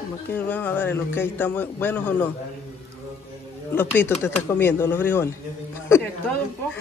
¿Cómo que van a dar el ok? ¿Están bu- buenos o no? Los pitos te estás comiendo, los frijoles. De todo un poco.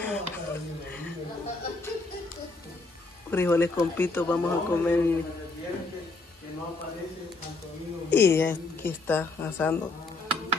Frijoles con pitos vamos a comer. Y aquí está asando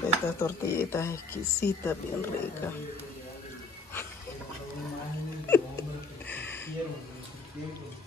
estas tortillitas exquisitas, bien ricas.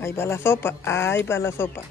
Ahí va la sopa, ahí va la sopa.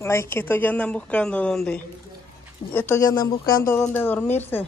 Ay, es que estos ya andan buscando dónde. Estos ya andan buscando dónde dormirse.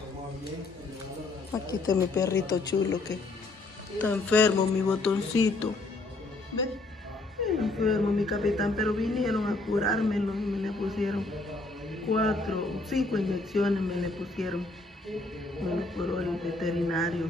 Aquí está mi perrito chulo que está enfermo, mi botoncito. Enfermo, mi capitán, pero vinieron a curármelo y me le pusieron cuatro, cinco inyecciones me le pusieron. Curó el veterinario.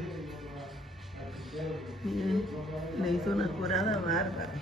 Miren, le hizo una curada bárbara.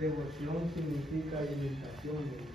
Devoción significa alimentación.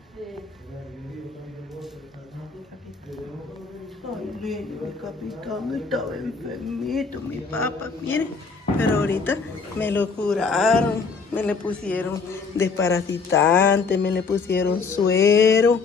Ay, lindo, mi capitán estaba enfermito, mi papá, miren. Pero ahorita me lo curaron, me le pusieron desparasitante, me le pusieron suero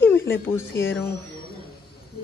y me le pusieron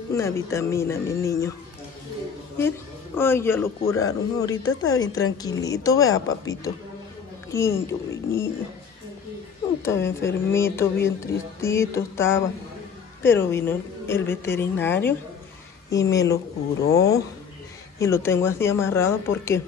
una vitamina, mi niño. Ay, ya lo curaron, ahorita está bien tranquilito, vea, papito. Lindo, mi niño. Estaba enfermito, bien tristito estaba. Pero vino el veterinario y me lo curó. Y lo tengo así amarrado porque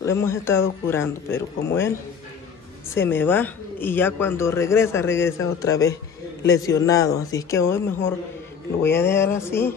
lo hemos estado curando. Pero como él se me va y ya cuando regresa, regresa otra vez lesionado. Así es que hoy mejor lo voy a dejar así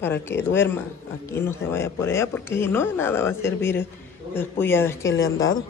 para que duerma. Aquí no se vaya por allá porque si no de nada va a servir las puyadas que le han dado.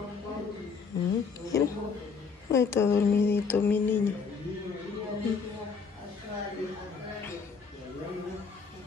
Mm, Mira, ahí está dormidito mi niño.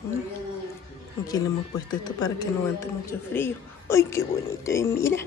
Mm. Aquí le hemos puesto esto para que no aguante mucho frío. ¡Ay, qué bonito! Y mira.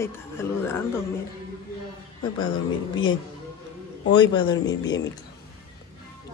Y ahí está saludando, mira. Hoy va a dormir bien. Hoy va a dormir bien, mi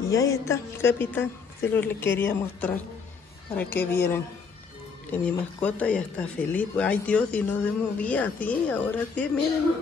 Y ahí está, capitán. Se lo le quería mostrar para que vieran que mi mascota ya está feliz. Ay, Dios, si no se movía así, ahora sí, miren.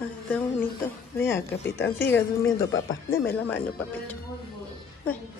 Está bonito. Vea, capitán, siga durmiendo, papá. Deme la mano, papito.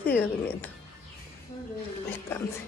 Siga durmiendo. Descanse.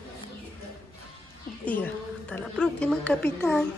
Diga, hasta la próxima, capitán.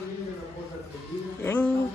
Bien.